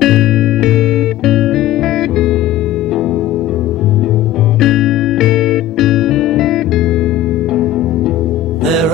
There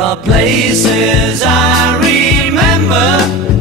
are places I remember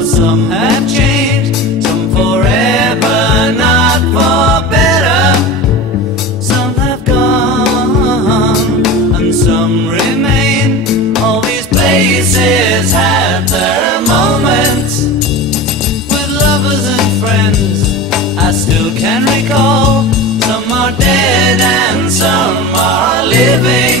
dead and some are living.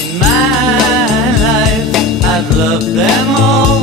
In my life, I've loved them all.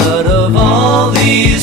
But of all these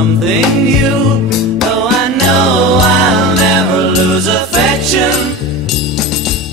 something new. Though I know I'll never lose affection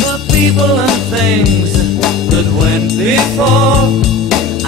for people and things that went before.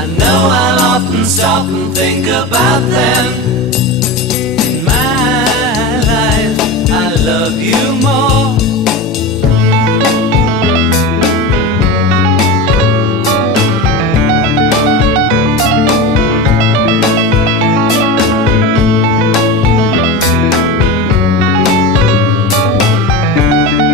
I know I'll often stop and think about them.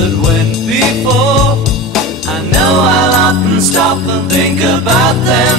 That went before. I know I'll often stop and think about them.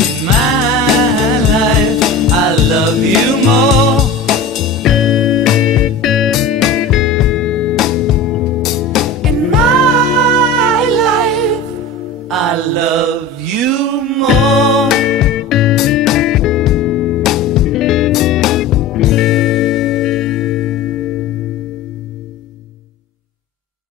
In my life, I love you more.